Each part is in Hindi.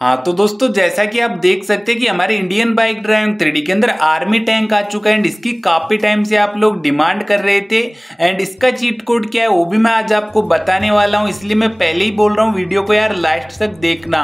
हाँ तो दोस्तों, जैसा कि आप देख सकते हैं कि हमारे इंडियन बाइक ड्राइविंग थ्री के अंदर आर्मी टैंक आ चुका है एंड इसकी काफ़ी टाइम से आप लोग डिमांड कर रहे थे एंड इसका चीट कोड क्या है, वो भी मैं आज आपको बताने वाला हूँ, इसलिए मैं पहले ही बोल रहा हूँ, वीडियो को यार लास्ट तक देखना।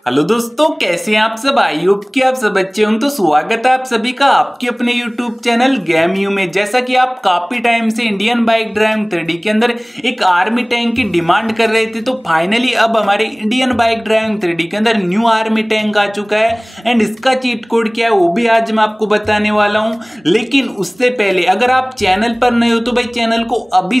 हेलो दोस्तों, कैसे हैं आप सब? आई होप कि आप सब अच्छे होंगे। तो स्वागत है आप सभी का आपके अपने यूट्यूब चैनल गेम यू में। जैसा कि आप काफ़ी टाइम से इंडियन बाइक ड्राइविंग थ्री के अंदर एक आर्मी टैंक की डिमांड कर रहे थे तो फाइनली अब हमारे इंडियन बाइक ड्राइविंग थ्री के अंदर न्यू आर्मी टैंक आ चुका है। एंड इसका चीट कोड क्या है, वो भी आज मैं आपको बताने वाला हूँ। लेकिन उससे पहले, अगर आप चैनल पर नहीं हो तो भाई चैनल को अभी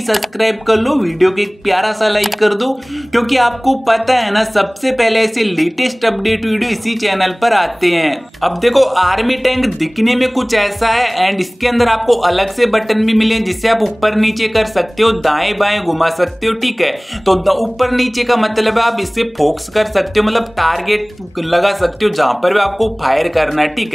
सब्सक्राइब कर लो। वीडियो को एक प्यारा सा लाइक कर दो, क्योंकि आपको पता है ना, सबसे पहले ऐसे लेटेस्ट लेटेस्ट अपडेट वीडियो इसी चैनल पर आते हैं। अब देखो आर्मी टैंक दिखने में कुछ ऐसा है एंड इसके अंदर आपको अलग से बटन भी मिले जिससे आप ऊपर नीचे कर सकते हो, दाएँ बाएँ घुमा सकते हो, ठीक है? तो ऊपर नीचे का मतलब है आप इससे फोक्स कर सकते हो मतलब टारगेट लगा सकते हो जहाँ पर भी आपको फायर करना है, ठीक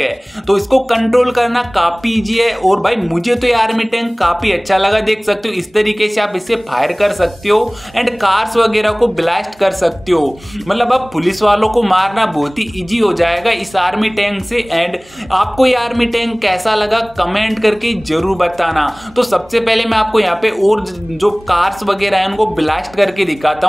है? तो इसको कंट्रोल करना काफ़ी इजी है और भाई मुझे तो ये आर्मी टैंक काफ़ी अच्छा लगा, देख सकते हो, इस तरीके से आप इसे फायर कर सकते हो एंड कार्स वगैरह को ब्लास्ट कर सकते हो। मतलब आप पुलिस वालों को मारना बहुत ही इजी हो जाएगा इस आर्मी टैंक से। एंड आपको ये आर्मी टैंक कैसा लगा? कमेंट करके ज़रूर बताना। तो सबसे पहले मैं आपको यहाँ पे और जो कार्स वगैरह है, उनको ब्लास्ट करके दिखाता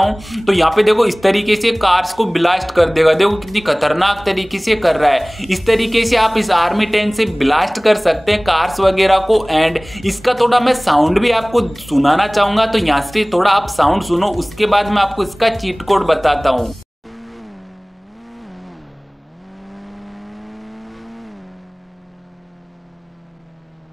हूँ। तो यहाँ पे देखो, इस तरीके से कार्स को ब्लास्ट कर देगा। देखो कितनी खतरनाक तरीके से कर रहा है। इस तरीके से आप इस आर्मी टैंक से ब्लास्ट कर सकते हैं कार्स वगैरह को। एंड इसका थोड़ा मैं साउंड भी आपको सुनाना चाहूँगा। तो यहाँ से थोड़ा आप साउंड सुनो। उसके बाद मैं आपको इसका चीट कोड बताता हूँ।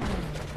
Thank you.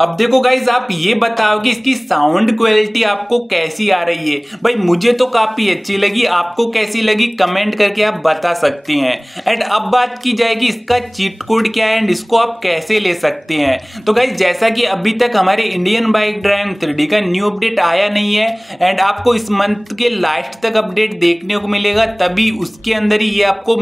अब देखो गाइज़ आप ये बताओ कि इसकी साउंड क्वालिटी आपको कैसी आ रही है? भाई, मुझे तो काफ़ी अच्छी लगी। आपको कैसी लगी? कमेंट करके आप बता सकते हैं। एंड अब बात की जाएगी इसका चीट कोड क्या है एंड इसको आप कैसे ले सकते हैं? तो गाइज़ जैसा कि अभी तक हमारे इंडियन बाइक ड्राइविंग थ्री का न्यू अपडेट आया नहीं है एंड आपको इस मंथ के लास्ट तक अपडेट देखने को मिलेगा, तभी उसके अंदर ही ये आपको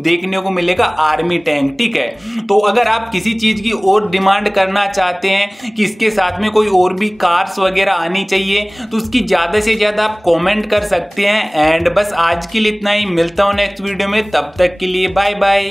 देखने को मिलेगा आर्मी टैंक ठीक है? तो अगर आप किसी चीज़ की और डिमांड करना चाहते हैं कि इसके साथ में कोई और भी कार्स वगैरह आनी चाहिए तो उसकी ज़्यादा से ज़्यादा आप कॉमेंट कर सकते हैं। एंड बस आज के लिए इतना ही। मिलता हूँ नेक्स्ट वीडियो में। तब तक के लिए बाय बाय